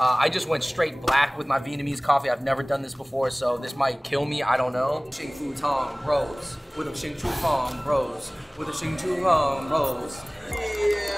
Uh, I just went straight black with my Vietnamese coffee. I've never done this before, so this might kill me. I don't know. Xing Fu Tong Rose with a Xing Chu Fong Rose with a Xing Chu Fong Rose. Yeah.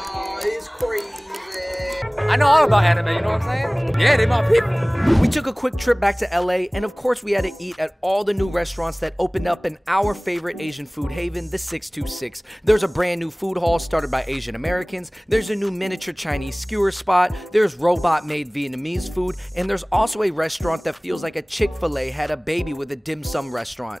I know all about anime, you know what I'm saying? Yeah, they my people. We took a quick trip back to LA, and of course, we had to eat at all the new restaurants that opened up in our favorite Asian food haven, the 626. There's a brand new food hall started by Asian Americans, there's a new miniature Chinese skewer spot, there's robot made Vietnamese food, and there's also a restaurant that feels like a Chick fil A had a baby with a dim sum restaurant.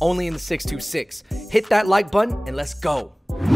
Only in the 626. Hit that like button and let's go.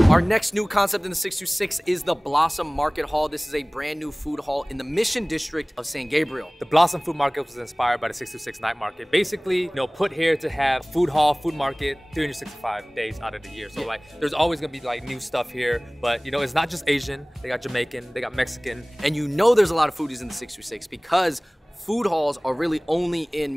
Our next new concept in the 626 is the Blossom Market Hall. This is a brand new food hall in the Mission District of San Gabriel. The Blossom Food Market was inspired by the 626 Night Market. Basically, you know, put here to have food hall, food market 365 days out of the year. So like, there's always gonna be like new stuff here, but you know, it's not just Asian. They got Jamaican, they got Mexican. And you know there's a lot of foodies in the 626 because food halls are really only in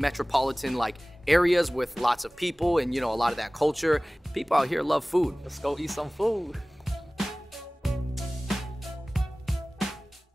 metropolitan like areas with lots of people and you know a lot of that culture. People out here love food. Let's go eat some food.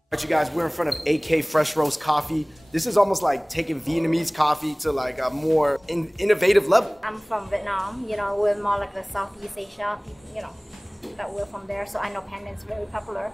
Alright, you guys, we're in front of AK Fresh Roast Coffee. This is almost like taking Vietnamese coffee to like a more in innovative level. I'm from Vietnam, you know, we're more like the Southeast Asia, you know, that we're from there, so I know pandan is very popular.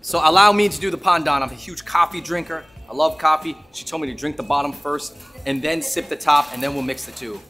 So allow me to do the pandan. I'm a huge coffee drinker. I love coffee. She told me to drink the bottom first and then sip the top and then we'll mix the two.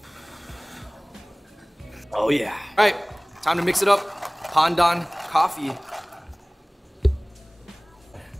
Oh yeah. All right, time to mix it up. Pandan coffee.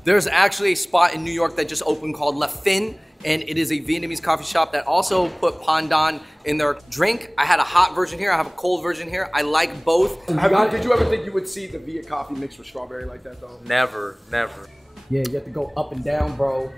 There's actually a spot in New York that just opened called La Fin, and it is a Vietnamese coffee shop that also put pandan in their drink. I had a hot version here, I have a cold version here. I like both. Have you- did you ever think you would see the Viet coffee mixed with strawberry like that though? Never, never. Yeah, you have to go up and down, bro.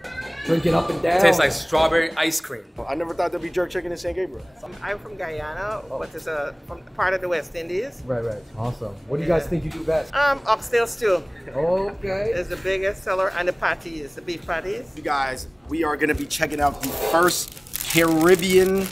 Drink it up and down. Tastes like strawberry ice cream. I never thought there'd be jerk chicken in San Gabriel. I'm from Guyana, but it's a from part of the West Indies. Right, right. Awesome. What do you guys think you do best? Um, oxtail stew Okay. is the biggest seller, and the patties, the beef patties. You guys, we are gonna be checking out the first Caribbean,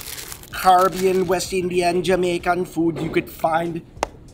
Caribbean, West Indian, Jamaican food you could find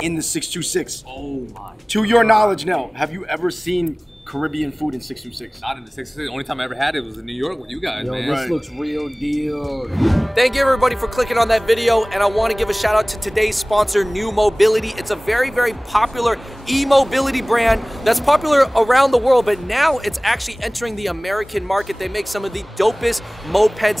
in the 626. Oh my. To your knowledge now, have you ever seen Caribbean food in 626? Not in the 626. The only time I ever had it was in New York with you guys, Yo, man. this Right. looks real deal. Thank you everybody for clicking on that video and I want to give a shout out to today's sponsor NIU Mobility. It's a very very popular e-mobility brand that's popular around the world but now it's actually entering the American market. They make some of the dopest moped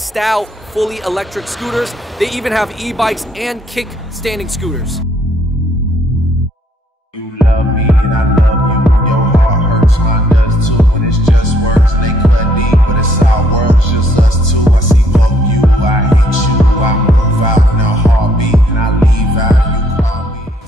style fully electric scooters. They even have e-bikes and kick standing scooters.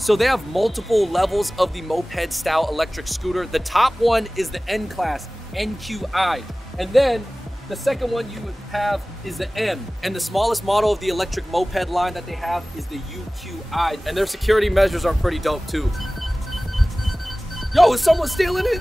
So they have multiple levels of the moped style electric scooter. The top one is the N class, NQI. And then the second one you would have is the M. And the smallest model of the electric moped line that they have is the UQI. And their security measures are pretty dope too. Yo, is someone stealing it?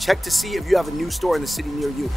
Check to see if you have a NIU store in the city near you.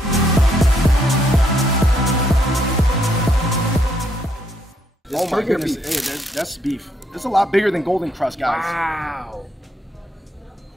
oh my goodness, hey, that's, that's beef. That's a lot bigger than Golden Crust, guys. Wow.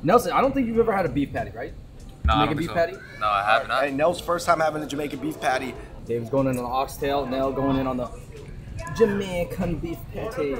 Nelson, I don't think you've ever had a beef patty, right? No, I Jamaican don't beef so. patty? No, I have not. Hey, Nell's first time having a Jamaican beef patty. Dave's going in on the oxtail, Nell going in on the Jamaican beef patty.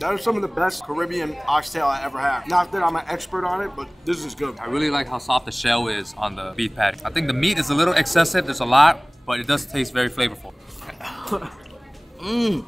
That is some of the best Caribbean oxtail I ever had. Not that I'm an expert on it, but this is good. I really like how soft the shell is on the beef patty. I think the meat is a little excessive. There's a lot, but it does taste very flavorful. Mmm.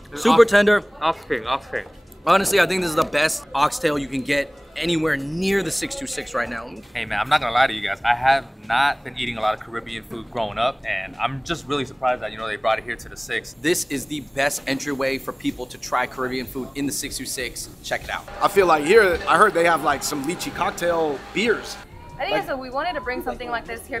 Super tender. Ox king, ox king. Honestly, I think this is the best oxtail you can get anywhere near the 626 right now. Hey man, I'm not gonna lie to you guys. I have not been eating a lot of Caribbean food growing up, and I'm just really surprised that you know they brought it here to the six. This is the best entryway for people to try Caribbean food in the 626. Check it out. I feel like here, I heard they have like some lychee cocktail beers. I think so. We wanted to bring something like this here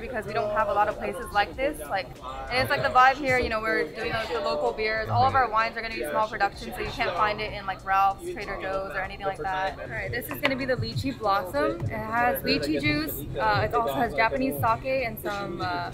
because we don't have a lot of places like this. Like, and it's like the vibe here. You know, we're doing like the local beers. All of our wines are going to be small production, so you can't find it in like Ralph's, Trader Joe's, or anything like that. All right, this is going to be the lychee blossom. It has lychee juice. Uh, it also has Japanese sake and some uh,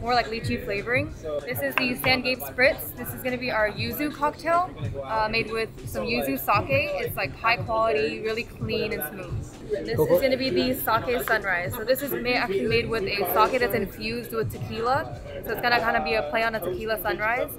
more like lychee flavoring. This is the Sandgate Spritz. This is going to be our yuzu cocktail, uh, made with some yuzu sake. It's like high quality, really clean and smooth. This is going to be the sake sunrise. So this is made, actually made with a sake that's infused with tequila. So it's gonna kind of be a play on a tequila sunrise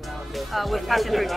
uh, with passion fruit.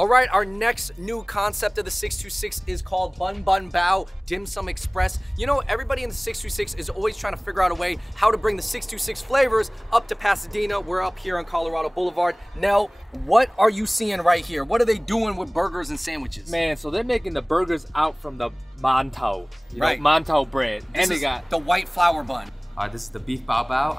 All right, our next new concept of the 626 is called Bun Bun Bao Dim Sum Express. You know, everybody in the 626 is always trying to figure out a way how to bring the 626 flavors up to Pasadena. We're up here on Colorado Boulevard. Nell, what are you seeing right here? What are they doing with burgers and sandwiches? Man, so they're making the burgers out from the mantao, you Right. know, mantao bread, This and they got. the white flour bun. All right, this is the beef bao bao.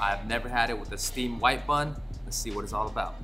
I've never had it with the steamed white bun. Let's see what it's all about.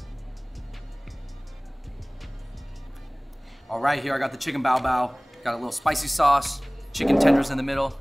All right, here I got the chicken bao bao. Got a little spicy sauce, chicken tenders in the middle.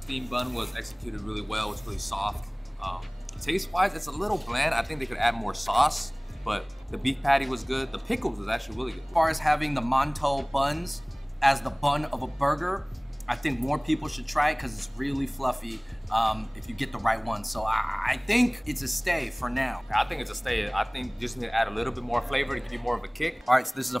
Steamed bun was executed really well. It's really soft. Um, Taste-wise, it's a little bland. I think they could add more sauce, but the beef patty was good. The pickles was actually really good. As far as having the Monto buns as the bun of a burger, I think more people should try it because it's really fluffy um, if you get the right one. So I, I think it's a stay for now. I think it's a stay. I think you just need to add a little bit more flavor to give you more of a kick. All right, so this is a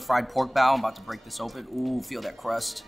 fried pork bao. I'm about to break this open. Ooh, feel that crust.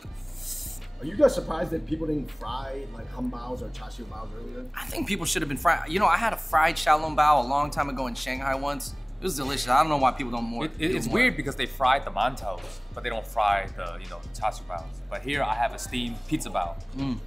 Are you guys surprised that people didn't fry like hum baos or chashu baos earlier? I think people should have been fried. You know, I had a fried Shalom bao a long time ago in Shanghai once. It was delicious. I don't know why people don't more. It, it- do it's more. weird because they fry the mantos, but they don't fry the you know the chasu baos. But here I have a steamed pizza bao. Mm.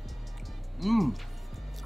Mmm.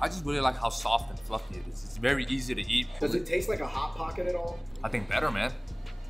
I just really like how soft and fluffy it is. It's very easy to eat. Does it taste like a hot pocket at all? I think better, man.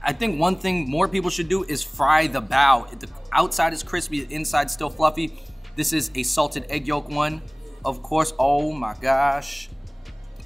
I think one thing more people should do is fry the bao. The outside is crispy, the inside still fluffy. This is a salted egg yolk one, of course. Oh my gosh.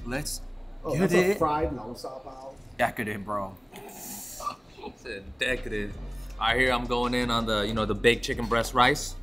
Let's Oh, get that's a it. fried lao sao bao. Decadent, bro. It's a decadent. I here I'm going in on the you know the baked chicken breast rice.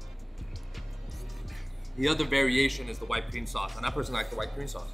The other variation is the white cream sauce, and I personally like the white cream sauce.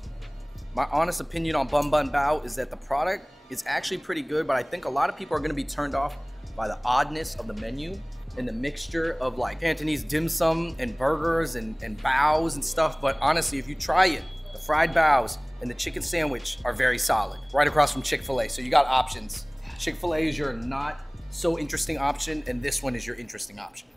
My honest opinion on Bun Bun Bao is that the product is actually pretty good, but I think a lot of people are gonna be turned off by the oddness of the menu and the mixture of like Cantonese dim sum and burgers and, and baos and stuff. But honestly, if you try it, the fried baos and the chicken sandwich are very solid. Right across from Chick-fil-A. So you got options. Chick-fil-A is your not so interesting option, and this one is your interesting option.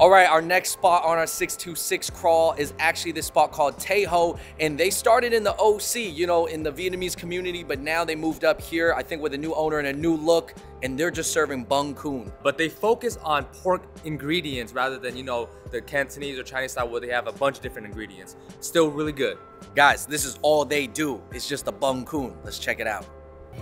All right, our next spot on our 626 crawl is actually this spot called Tay Ho, and they started in the OC, you know, in the Vietnamese community, but now they moved up here, I think with a new owner and a new look, and they're just serving bung kun. But they focus on pork ingredients rather than you know the Cantonese or Chinese style where they have a bunch of different ingredients. Still really good. Guys, this is all they do. It's just a bung kun. Let's check it out.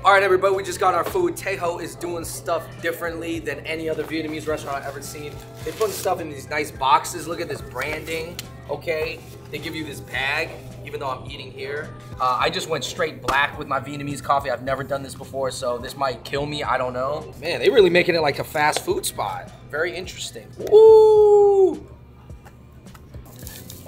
All right, everybody, we just got our food. Tay Ho is doing stuff differently than any other Vietnamese restaurant I've ever seen. They put stuff in these nice boxes. Look at this branding, okay? They give you this bag, even though I'm eating here. Uh, I just went straight black with my Vietnamese coffee. I've never done this before, so this might kill me. I don't know. Man, they really making it like a fast food spot. Very interesting. Woo!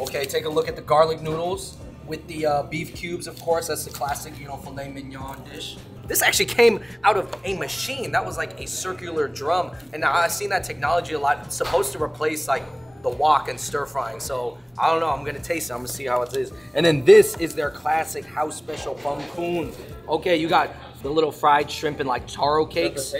Okay, take a look at the garlic noodles with the uh, beef cubes, of course. That's the classic, you know, filet mignon dish. This actually came out of a machine. That was like a circular drum. And now I've seen that technology a lot. It's supposed to replace like the wok and stir frying. So I don't know. I'm gonna taste it. I'm gonna see how it is. And then this is their classic house special bum coon. Okay, you got the little fried shrimp and like taro cakes.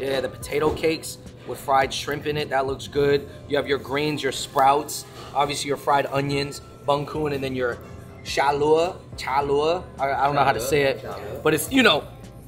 Yeah, the potato cakes with fried shrimp in it. That looks good. You have your greens, your sprouts, obviously your fried onions, bung kun, and then your shalua, chalua. I, I don't know how to say it, but it's you know,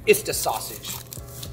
it's the sausage.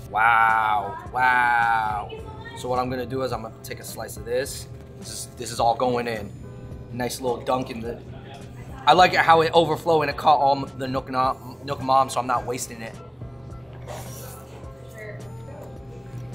Wow, wow. So what I'm gonna do is I'm gonna take a slice of this. This is this is all going in. Nice little dunk in the. I like it how it overflow and it caught all the nook nook mom, so I'm not wasting it.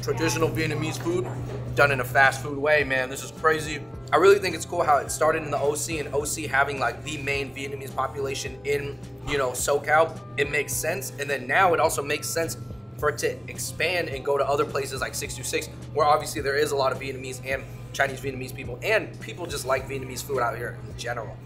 Traditional Vietnamese food done in a fast food way, man. This is crazy. I really think it's cool how it started in the OC and OC having like the main Vietnamese population in, you know, SoCal. It makes sense. And then now it also makes sense for it to expand and go to other places like 626, where obviously there is a lot of Vietnamese and Chinese Vietnamese people, and people just like Vietnamese food out here in general.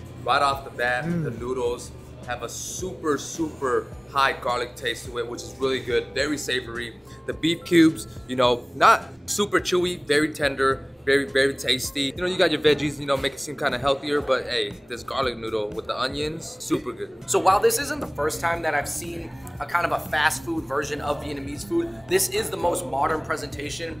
Right off the bat, the mm. noodles have a super, super high garlic taste to it, which is really good, very savory. The beef cubes, you know, not super chewy, very tender, very, very tasty. You know, you got your veggies, you know, make it seem kind of healthier, but hey, this garlic noodle with the onions, super good. So while this isn't the first time that I've seen a kind of a fast food version of Vietnamese food, this is the most modern presentation.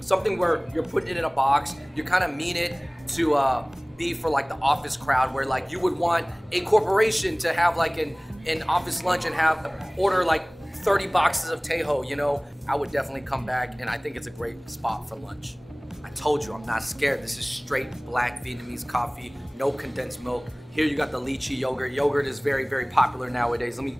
Something where you're putting it in a box, you kind of mean it to uh, be for like the office crowd where like you would want a corporation to have like an, an office lunch and have order like 30 boxes of Tay Ho, you know, I would definitely come back and I think it's a great spot for lunch. I told you I'm not scared. This is straight black Vietnamese coffee, no condensed milk. Here you got the lychee yogurt. Yogurt is very, very popular nowadays. Let me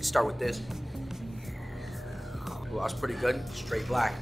start with this. Ooh, that was pretty good. Straight black.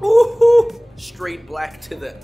Woohoo! Straight black to the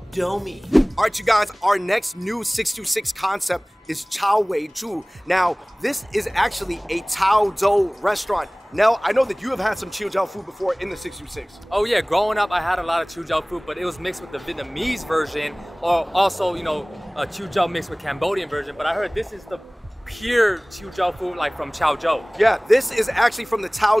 domey. All right, you guys, our next new 626 concept is Chao Wei Ju. Now, this is actually a Tao Dou restaurant. Now, I know that you have had some Chiu food before in the 626. Oh yeah, growing up I had a lot of Chujao food, but it was mixed with the Vietnamese version, or also you know a Chujao mixed with Cambodian version. But I heard this is the pure Chujao food, like from Chao Zhou. Yeah, this is actually from the Tao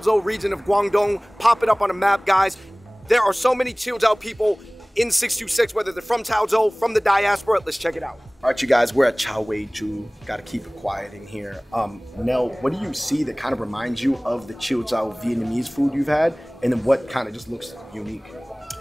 Dou region of Guangdong. Pop it up on a map, guys. There are so many Chiu people in 626, whether they're from Tao Dou, from the diaspora. Let's check it out. All right, you guys, we're at Chao Wei Ju. Got to keep it quiet in here. Um, Nell, what do you see that kind of reminds you of the Chiu Zhao Vietnamese food you've had? And then what kind of just looks unique?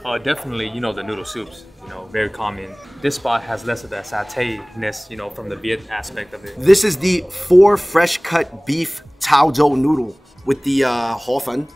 Uh, definitely, you know, the noodle soups, you know, very common. This spot has less of that satay-ness, you know, from the Viet aspect of it. This is the four fresh cut beef Tao Dou noodle with the uh, ho fun.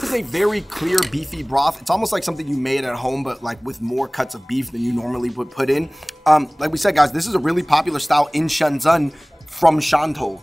This is a very clear beefy broth. It's almost like something you made at home, but like with more cuts of beef than you normally would put in. Um, like we said, guys, this is a really popular style in Shenzhen from Shantou.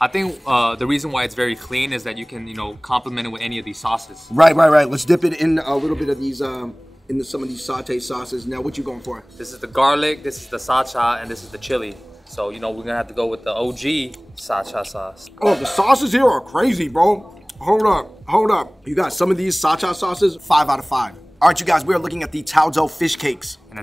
I think uh, the reason why it's very clean is that you can, you know, complement it with any of these sauces. Right, right, right. Let's dip it in a little bit of these, um, into some of these saute sauces. Now, what you going for? This is the garlic, this is the sacha, and this is the chili. So, you know, we're gonna have to go with the OG sacha sauce. Oh, the sauces here are crazy, bro. Hold up, hold up. You got some of these sacha sauces, five out of five. All right, you guys, we are looking at the Tao Zhou fish cakes. And a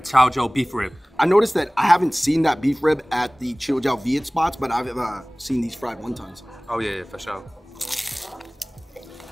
Chao Zhou beef rib. I noticed that I haven't seen that beef rib at the Chiu Jiao Viet spots, but I've uh, seen these fried wontons. Oh yeah, yeah, for sure.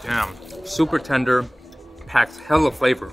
Damn, super tender, packs hella flavor.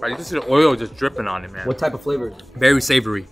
Right, you can see the oil just dripping on it, man. What type of flavor is it? Very savory.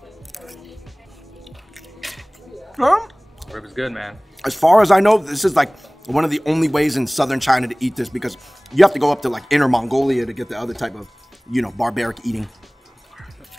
Huh? Rib is good, man. As far as I know, this is like one of the only ways in southern China to eat this because you have to go up to like inner Mongolia to get the other type of, you know, barbaric eating.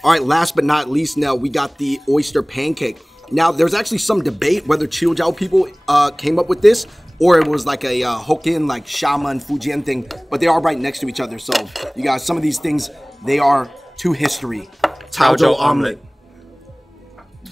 All right, last but not least, now we got the oyster pancake. Now, there's actually some debate whether Chiujiao people uh, came up with this or it was like a uh, Hokkien, like Xiamen, Fujian thing, but they are right next to each other. So, you guys, some of these things, they are to history. Tao Zhou omelet.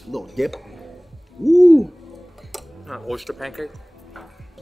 Little dip. Woo. Uh, oyster pancake.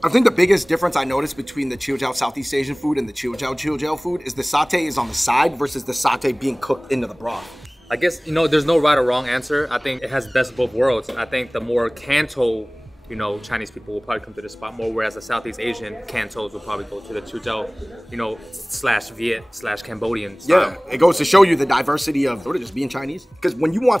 I think the biggest difference I noticed between the Chiujiao Southeast Asian food and the Chiujiao Chiujiao food is the satay is on the side versus the satay being cooked into the broth. I guess you know there's no right or wrong answer. I think it has best of both worlds. I think the more Canto, you know, Chinese people will probably come to this spot more, whereas the Southeast Asian Cantos will probably go to the Chuzhou, you know, slash Viet slash Cambodian. Yeah, it goes to show you the diversity of sort of just being Chinese. Because when you want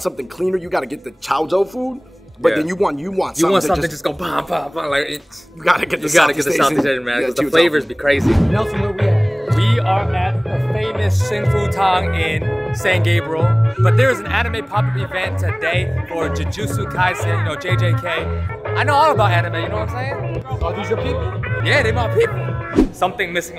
something cleaner, you got to get the Chaozhou food. But Yeah. then you want you want You something, want to something just, just, go bam bam bam like it, you gotta get the you gotta get the Southeast Southeast Asian man Yeah, because the flavors be crazy. Nelson, where we at? We are at the famous Xing Fu Tang in San Gabriel, but there is an anime pop-up event today for Jujutsu Kaisen, you know, JJK. I know all about anime, you know what I'm saying? Oh, these your people? Yeah, they my people. Something missing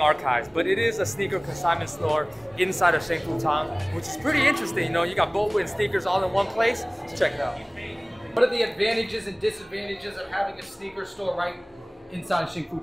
archives, but it is a sneaker consignment store inside of Xing Fu Tang, which is pretty interesting. You know, you got boat and sneakers all in one place. Let's check it out. What are the advantages and disadvantages of having a sneaker store right inside of Xing Fu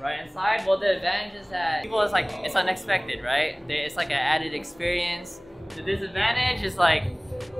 right inside. Well, the advantage is that people is like it's unexpected, right? It's like an added experience. The disadvantage is like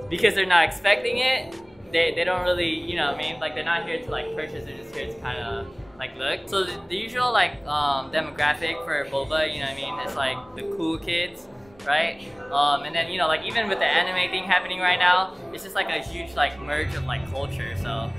because they're not expecting it, they, they don't really, you know, what I mean, like they're not here to like purchase. They're just here to kind of like look. So the, the usual like um, demographic for boba, you know, what I mean, it's like the cool kids. Right, um, and then you know, like even with the anime thing happening right now, it's just like a huge like merge of like culture. So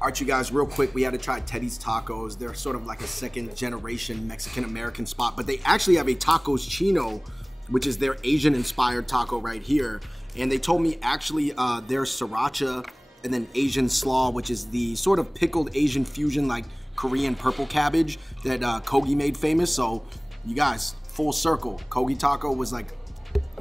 All right, you guys, real quick, we had to try Teddy's Tacos. They're sort of like a second generation Mexican American spot, but they actually have a Tacos Chino, which is their Asian inspired taco right here. And they told me actually uh, their sriracha and then Asian slaw, which is the sort of pickled Asian fusion like Korean purple cabbage that uh, Kogi made famous. So, you guys, full circle. Kogi taco was like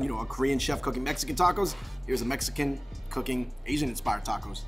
you know, a Korean chef cooking Mexican tacos. Here's a Mexican cooking Asian inspired tacos.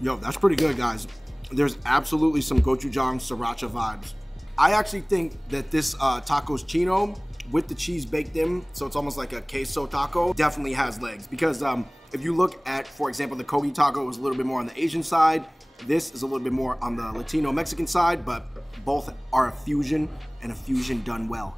Yo, that's pretty good, guys. There's absolutely some gochujang sriracha vibes. I actually think that this uh, tacos chino with the cheese baked in, so it's almost like a queso taco, definitely has legs. Because um, if you look at, for example, the Kogi taco was a little bit more on the Asian side. This is a little bit more on the Latino Mexican side, but both are a fusion and a fusion done well.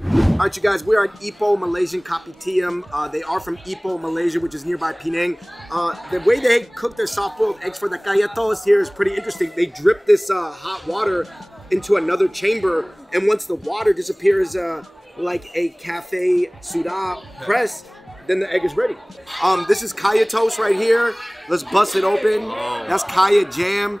All right, you guys, we're at Ipoh Malaysian Kopitiam. Uh, they are from Ipoh, Malaysia, which is nearby Penang. Uh, the way they cook their soft-boiled eggs for the kaya toast here is pretty interesting. They drip this uh, hot water into another chamber, and once the water disappears uh, like a cafe suda press, then the egg is ready. Um, this is kaya toast right here. Let's bust it open. That's kaya jam.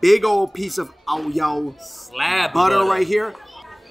Big old piece of ao yao Slab butter butter. right here.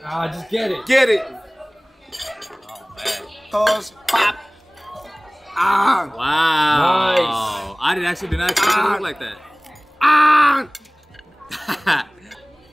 Ah, just get it. Get it. Oh, man. Toast, pop. Ah, Wow. Nice. I did actually did not expect it to look like that. ah,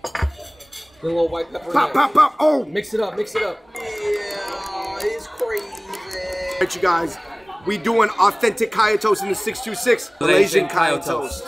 Get a little white pepper. pop, pop, pop. Oh, Mix it up, mix it up. yeah, it's crazy. All right, you guys, we doing authentic kaya toast in the 626 Malaysian Malaysian kaya kaya toast.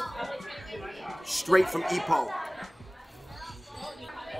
Toast. Straight from Ipoh.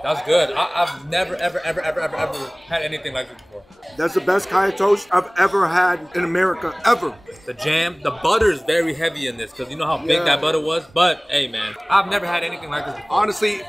That's good. I, I've never, ever, ever, ever, ever, ever had anything like this before. That's the best kaya toast I've ever had in America, ever. The jam, the butter is very heavy in this because you know how big Yeah. that butter was. But hey, man, I've never had anything like this before. Honestly,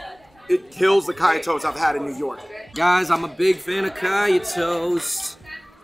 it kills the kaya toast I've had in New York. Guys, I'm a big fan of Kaya toast.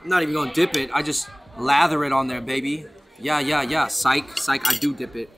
I'm not even gonna dip it. I just lather it on there, baby. Yeah, yeah, yeah. Psych, psych. I do dip it.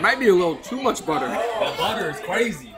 Might be a little too much butter. The butter is crazy.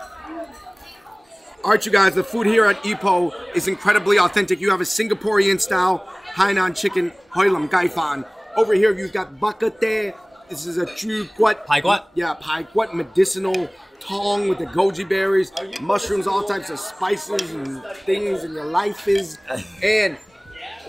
All right, you guys, the food here at Ipoh is incredibly authentic. You have a Singaporean style Hainan chicken, hoi lam gai fan. Over here, you've got bak kut teh. This is a chu guat. Pai guat. Yeah, pai guat medicinal tong with the goji berries, mushrooms, all types of spices and things, and your life is. And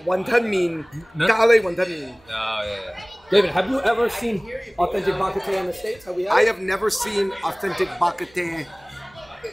wonton min, No. kale wonton min. Oh yeah, yeah. David, have you ever seen authentic bak kut teh in the States? Have we I have never seen authentic bak kut teh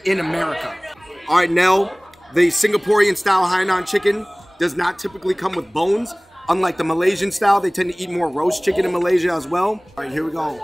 in America. All right, now the Singaporean style Hainan chicken does not typically come with bones. Unlike the Malaysian style, they tend to eat more roast chicken in Malaysia as well. All right, here we go.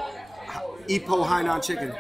Ipoh Hainan chicken.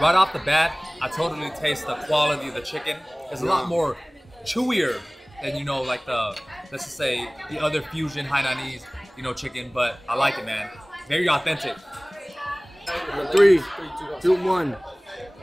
Right off the bat, I totally taste the quality of the chicken. It's a lot more chewier than you know, like the let's just say the other fusion Hainanese, you know, chicken. But I like it, man. Very authentic. Three, two, one.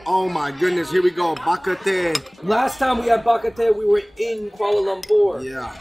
Oh my goodness, here we go. Bak kut teh. Last time we had bak kut teh, we were in Kuala Lumpur. Yeah.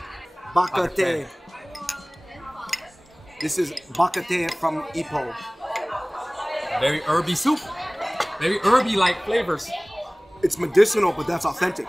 Bak kut teh. Bakate. This is bak kut teh from Ipoh. Very herby soup. Very herby like flavors. It's medicinal, but that's authentic.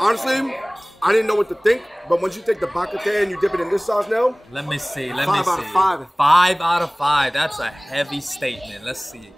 Honestly, I didn't know what to think, but once you take the bak kut teh and you dip it in this sauce now, Let me see. Let me see. Five out of five. Five out of five. That's a heavy statement. Let's see.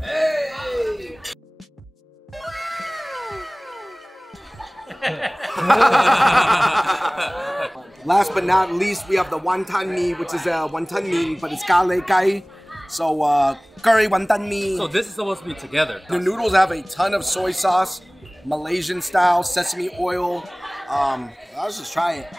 Last but not least, we have the wonton mee, which is a wonton mee, but it's kale kai. So uh, curry wonton mee. So this is supposed to be together. the noodles have a ton of soy sauce, Malaysian style, sesame oil. Um, let's just try it.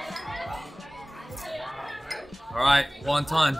All right, one ton.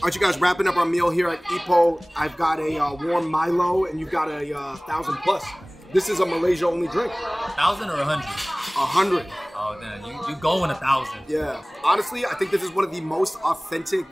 All right, you guys, wrapping up our meal here at Ipoh. I've got a uh, warm Milo, and you've got a uh, thousand plus. This is a Malaysia only drink. A Thousand or a hundred? A hundred. Oh, then you you going a thousand. Yeah. Honestly, I think this is one of the most authentic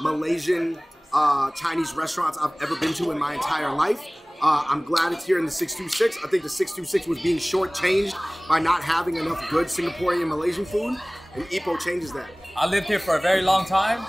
Malaysian uh, Chinese restaurants I've ever been to in my entire life. Uh, I'm glad it's here in the 626. I think the 626 was being shortchanged by not having enough good Singaporean Malaysian food, and Ipoh changes that. I lived here for a very long time,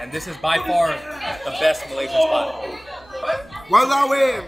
and this is by far the best Malaysian spot. well Walao eh.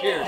Here.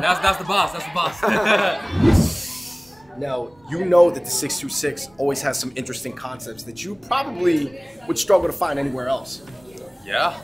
That's that's the boss. That's the boss. Now, you know that the 626 always has some interesting concepts that you probably would struggle to find anywhere else. yeah.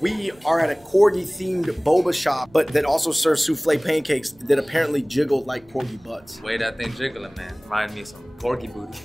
We are at a corgi themed boba shop, but that also serves souffle pancakes that apparently jiggle like corgi butts. Way that thing jiggling, man. Remind me of some porky booty.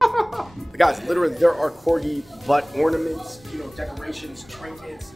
Guys, literally, there are corgi butt ornaments, you know, decorations, trinkets,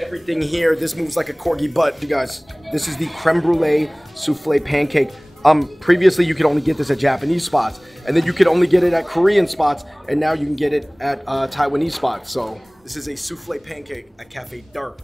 everything here. This moves like a corgi butt. You guys, this is the creme brulee souffle pancake Um, previously, you could only get this at Japanese spots, and then you could only get it at Korean spots, and now you can get it at uh, Taiwanese spots. So this is a souffle pancake at Cafe Dirt.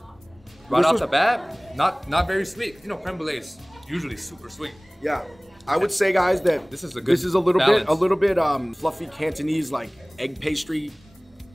Right This off was- the bat, not not very sweet. You know, creme brulee is usually super sweet. Yeah, I would say, guys, that This is a good This is a little bit, a little bit um, fluffy Cantonese like egg pastry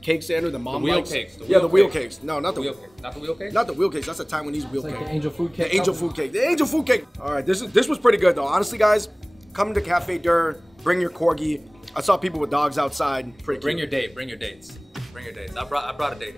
cake standard. The mom wheel likes. cakes, the yeah, the wheel wheel cakes. cakes. No, not the Wheel cake, not the wheel cake. Not the wheel cakes. That's a Taiwanese wheel cake. angel food cake. The angel food cake. The angel food cake. All right, this is this was pretty good though. Honestly, guys, come to Cafe Dur. Bring your corgi. I saw people with dogs outside. Pretty Bring your date. Bring your dates. Bring your dates. I brought I brought a date.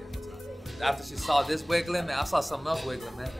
After she saw this wiggling, man, I saw something else wiggling, man.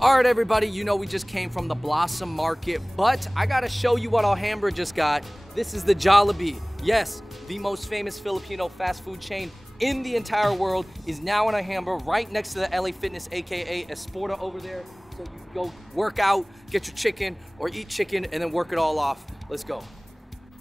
All right, everybody, you know we just came from the Blossom Market, but I gotta show you what Alhambra just got. This is the Jollibee. Yes, the most famous Filipino fast food chain in the entire world is now in Alhambra, right next to the LA Fitness, aka Esporta over there. So you go work out, get your chicken, or eat chicken, and then work it all off. Let's go.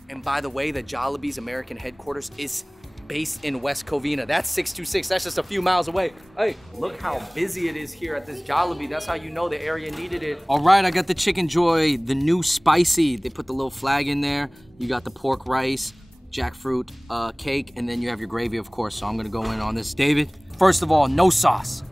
And by the way, the Jollibee's American headquarters is based in West Covina. That's 626. That's just a few miles away. Hey, look how busy it is here at this Jollibee. That's how you know the area needed it. All right, I got the Chicken Joy, the new spicy. They put the little flag in there. You got the pork rice, jackfruit uh, cake, and then you have your gravy, of course. So I'm gonna go in on this. David, first of all, no sauce.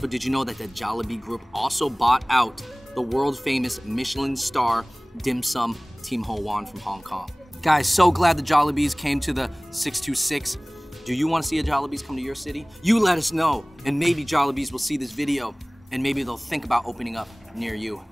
But did you know that the Jollibee Group also bought out the world famous Michelin star dim sum Tim Ho Wan from Hong Kong? Guys, so glad the Jollibees came to the 626. Do you want to see a Jollibees come to your city? You let us know, and maybe Jollibees will see this video, and maybe they'll think about opening up near you.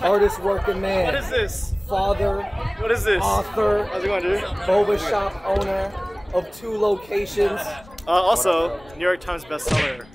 Hardest working man. What is this? Father, What is this? author, How's it going, dude? boba shop owner of two locations. Uh, also, New York Times bestseller.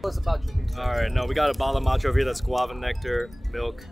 Tell us about you. All right, no, we got a bottle of matcha over here that's guava nectar, milk,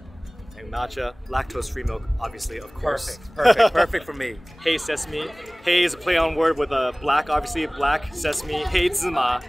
and matcha. Lactose-free milk, obviously, of course. Perfect. Perfect. Perfect for me. Hey Sesame. Hey is a play on word with a black, obviously black sesame. Hey Zima.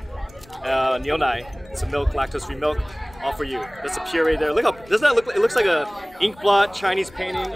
Uh, Nionai. It's a milk, lactose-free milk. All for you. That's a puree there. Look how doesn't that look? Like, it looks like a ink blot Chinese painting.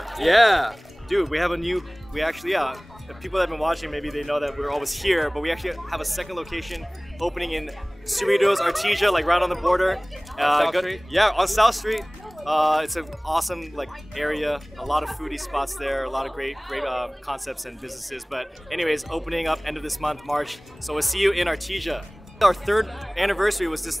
Yeah, dude. We have a new. We actually yeah. The people that have been watching, maybe they know that we're always here, but we actually have a second location opening in Cerritos, Artesia, like right on the border. Uh, South go- Street? Yeah, on South Street. Uh, it's an awesome like area, a lot of foodie spots there, a lot of great great uh, concepts and businesses. But anyways, opening up end of this month, March. So we'll see you in Artesia. Our third anniversary was just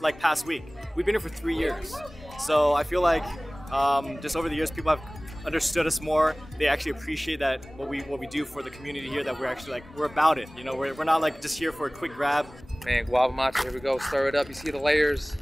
like past week. We've been here for three years, so I feel like um, just over the years, people have understood us more. They actually appreciate that what we what we do for the community here. That we're actually like we're about it. You know, we're, we're not like just here for a quick grab. Man, guava matcha. Here we go. Stir it up. You see the layers.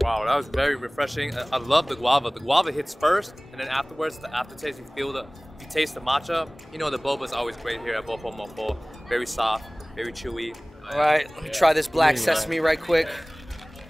Wow, that was very refreshing. I, I love the guava. The guava hits first, and then afterwards, the aftertaste, you feel the, you taste the matcha. You know, the boba is always great here at Bopomofo. Very soft, very chewy. All right, let me try this black sesame right quick.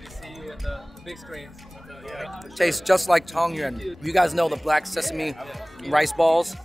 See you in the big screen. Tastes just like Tong Yuan. You guys know the black sesame rice balls?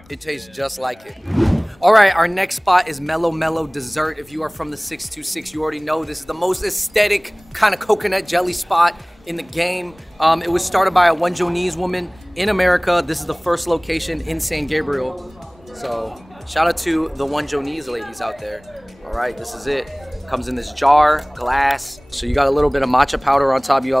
It tastes just like it. All right, our next spot is Mellow Mellow Dessert. If you are from the 626, you already know this is the most aesthetic kind of coconut jelly spot in the game. Um, it was started by a Wenzhounese woman in America. This is the first location in San Gabriel. So shout out to the Wenzhounese ladies out there. All right, this is it. Comes in this jar, glass. So you got a little bit of matcha powder on top. You got a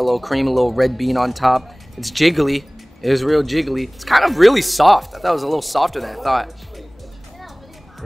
little cream, a little red bean on top. It's jiggly. It is real jiggly. It's kind of really soft. I thought it was a little softer than I thought.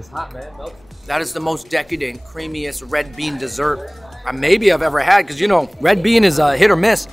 It's hot, man. Milk. That is the most decadent, creamiest red bean dessert I maybe I've ever had. Because you know, red bean is a hit or miss.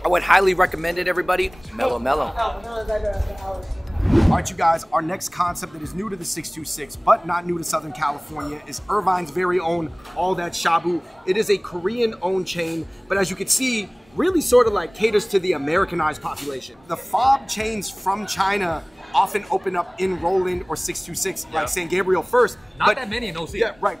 I would highly recommend it, everybody. Mellow, mellow. All right, you guys, our next concept that is new to the 626, but not new to Southern California, is Irvine's very own All That Shabu. It is a Korean owned chain, but as you can see, really sort of like caters to the Americanized population. The fob chains from China often open up in Rowland or 626, like San Gabriel first. Not but- that many in OC. Yeah, right,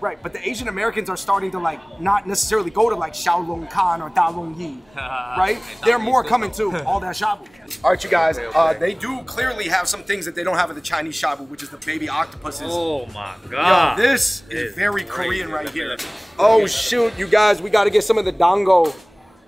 right. But the Asian Americans are starting to like not necessarily go to like Xiaolong Khan or Da Long Yi, right? They're more coming to all that shabu. All right, you guys. Uh, they do clearly have some things that they don't have at the Chinese shabu, which is the baby octopuses. Oh my Yo, god. this is It's very crazy. Korean right here. Oh shoot, you guys, we got to get some of the dango.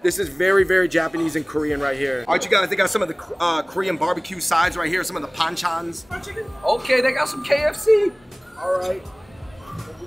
This is very, very Japanese and Korean right here. All right, you guys, they got some of the uh, Korean barbecue sides right here, some of the panchans. Okay, they got some KFC. All right.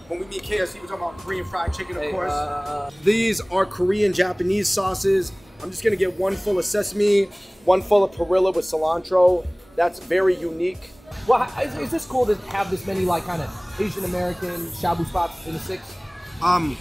When we meet KFC, we're talking about Korean fried chicken, of Hey, course. uh, These are Korean Japanese sauces. I'm just gonna get one full of sesame, one full of perilla with cilantro. That's very unique. Well, is, is this cool to have this many like kind of Asian American shabu spots in the six? Um,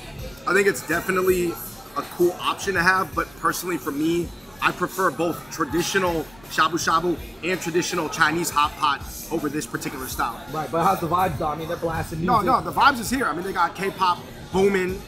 I think it's definitely a cool option to have, but personally for me, I prefer both traditional shabu shabu and traditional Chinese hot pot over this particular style. Right, but how's the vibes though? I mean, they're blasting No, music. no, the vibes is here. I mean, they got K-pop booming.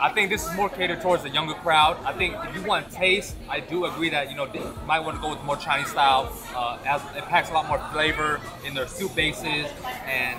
I think this is more catered towards the younger crowd. I think if you want taste, I do agree that you know you might want to go with more Chinese style, uh, as it packs a lot more flavor in their soup bases. And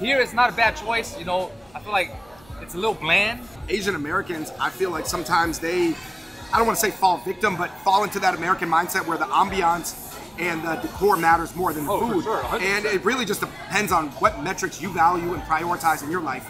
here it's not a bad choice. You know, I feel like it's a little bland. Asian Americans, I feel like sometimes they, I don't want to say fall victim, but fall into that American mindset where the ambiance and the decor matters more than the Oh, for food. sure, 100%. and it really just depends on what metrics you value and prioritize in your life.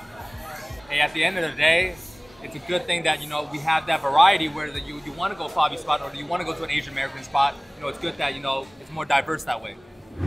Hey, at the end of the day, it's a good thing that you know we have that variety where that you you want to go Fabi spot or you want to go to an Asian American spot. You know, it's good that you know it's more diverse that way.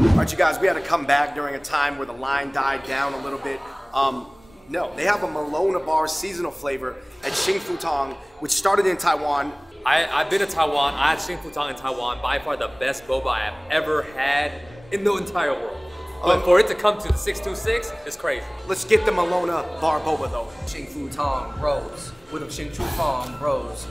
All right, you guys, we had to come back during a time where the line died down a little bit. Um, no, they have a Melona Bar seasonal flavor at Xing Fu Tong, which started in Taiwan. I, I've been to Taiwan. I had Xing Fu Tang in Taiwan. By far the best boba I have ever had in the entire world. But Um, for it to come to the 626, it's crazy. Let's get the Melona Bar Boba though. Xing Fu Tong Rose with a Xing Chu Fong Rose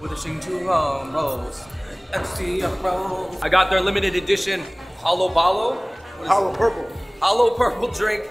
with a Xing Chu Fong Rose. XT Rose. I got their limited edition Hollow Balo. Is Hollow it? Purple. Hollow Purple drink.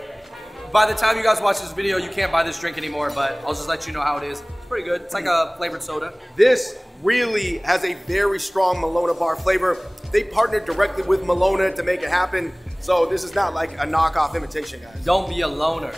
By the time you guys watch this video, you can't buy this drink anymore, but I'll just let you know how it is. It's pretty good. It's like a flavored soda. This really has a very strong Melona bar flavor. They partnered directly with Melona to make it happen. So this is not like a knockoff imitation, guys. Don't be a loner.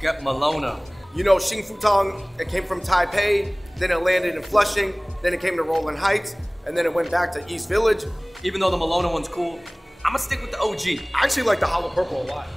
Get Melona. You know, Xing Fu Tong, it came from Taipei, then it landed in Flushing, then it came to Rowland Heights, and then it went back to East Village. Even though the Melona one's cool, I'm gonna stick with the OG. I actually like the Hollow Purple a lot.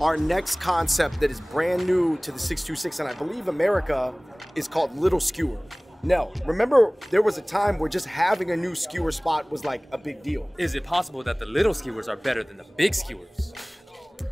Our next concept that is brand new to the 626, and I believe America, is called Little Skewer. Now, remember, there was a time where just having a new skewer spot was like a big deal. Is it possible that the little skewers are better than the big skewers?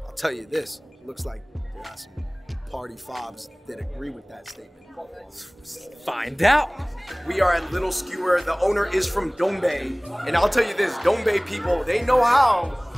I'll tell you this, looks like there are some party fobs that agree with that statement. Find out. We are at Little Skewer. The owner is from Dongbei. And I'll tell you this, Dongbei people, they know how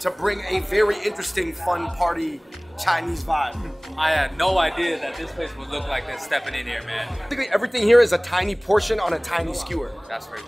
to bring a very interesting, fun party Chinese vibe. I had no idea that this place would look like this stepping in here, man. Basically, everything here is a tiny portion on a tiny skewer. That's crazy.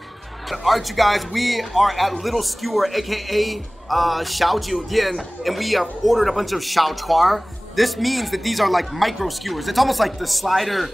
All right, you guys, we are at Little Skewer, aka uh, Xiaojiu Dian, and we have ordered a bunch of Xiao Chuar. This means that these are like micro skewers. It's almost like the slider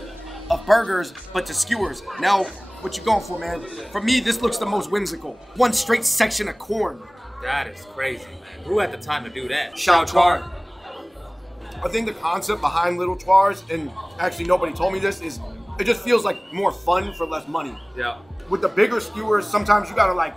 of burgers, but to skewers. Now, what you going for, man? For me, this looks the most whimsical. One straight section of corn. That is crazy. Who had the time to do that? Chuar. I think the concept behind Little Chuars, and actually nobody told me this, is it just feels like more fun for less money. Yeah. with the bigger skewers, sometimes you gotta like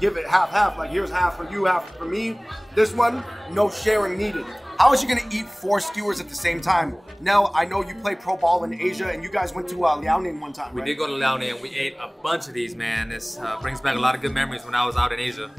give it half half. Like here's half for you, half for me. This one, no sharing needed. How is you gonna eat four skewers at the same time? Now I know you play pro ball in Asia, and you guys went to uh, Liaoning one time. We right? did go to Liaoning and we ate a bunch of these, man. This uh, brings back a lot of good memories when I was out in Asia.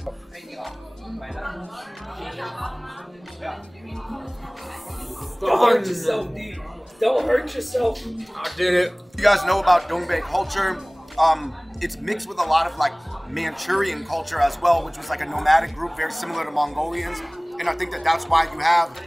Don't hurt yourself, D. Don't hurt yourself. I did it. You guys know about Dongbei culture. Um, it's mixed with a lot of like Manchurian culture as well, which was like a nomadic group, very similar to Mongolians. And I think that that's why you have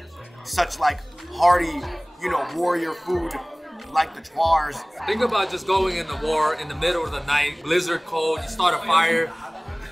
such like hearty, you know, warrior food like the Chwars. Think about just going in the war in the middle of the night, blizzard cold, you start a fire,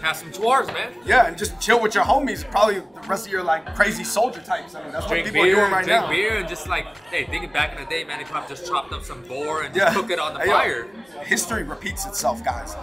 have some chores, man. Yeah, and just chill with your homies. Probably the rest of your like crazy soldier types. I mean, that's Drink what people beer, are doing right drink now. beer, and just like, hey, thinking back in the day, man, they probably just chopped up some boar and just Yeah. cook it on the Hey, yo, fire. history repeats itself, guys.